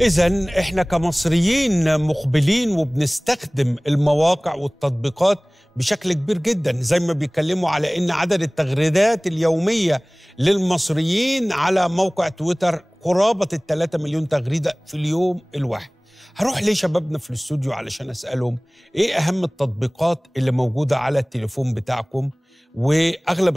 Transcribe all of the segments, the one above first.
إذا إحنا كمصريين مقبلين وبنستخدم المواقع والتطبيقات بشكل كبير جدا زي ما بيتكلموا على إن عدد التغريدات اليومية للمصريين على موقع تويتر قرابة الثلاثة مليون تغريدة في اليوم الواحد. هروح ليه شبابنا في الاستوديو علشان أسألهم إيه أهم التطبيقات اللي موجودة على التليفون بتاعكم؟ وأغلب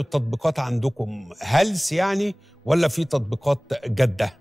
التطبيقات عندكم هلس يعني ولا في تطبيقات جدة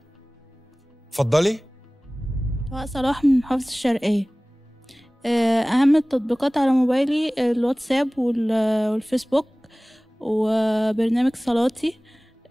اتفضلي. دعاء صلاح من محافظة الشرقية. آه، أهم التطبيقات على موبايلي الواتساب وال- والفيسبوك وبرنامج صلاتي.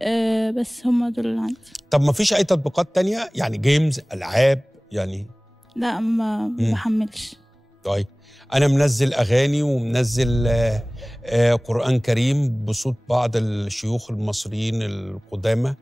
آه، بس هما دول اللي عندي. طب ما فيش أي تطبيقات تانية؟ يعني جيمز ألعاب يعني؟ لا ما. بحملش. طيب. أنا منزل أغاني ومنزل آه، آه، قرآن كريم بصوت بعض الشيوخ المصريين القدامى.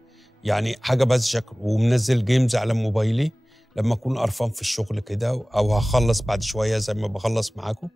يعني حاجة بهذا الشكل ومنزل games على موبايلي. لما أكون قرفان في الشغل كده أو هخلص بعد شوية زي ما بخلص معاكم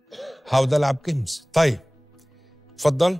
هقعد ألعب games طيب اتفضل.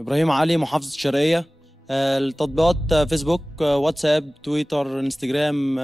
إبراهيم علي محافظة الشرقيه آه، التطبيقات فيسبوك واتساب تويتر انستجرام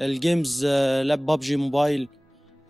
ال games لا بابجي موبايل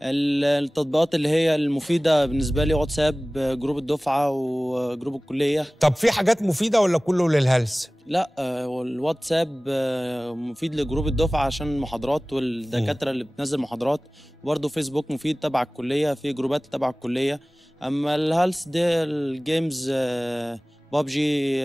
التطبيقات اللي هي المفيدة بالنسبة لي واتساب group الدفعة و group الكلية. طب في حاجات مفيدة ولا كله للهلس؟ لا آه، والواتساب آه، مفيد ل group الدفعة عشان المحاضرات والدكاترة اللي بتنزل محاضرات. وبرضه فيسبوك مفيد تبع الكلية في جروبات تبع الكلية. أما الهلس ده ال games آه، بابجي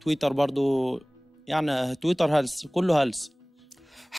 تويتر برضه يعني تويتر هلس كله هلس.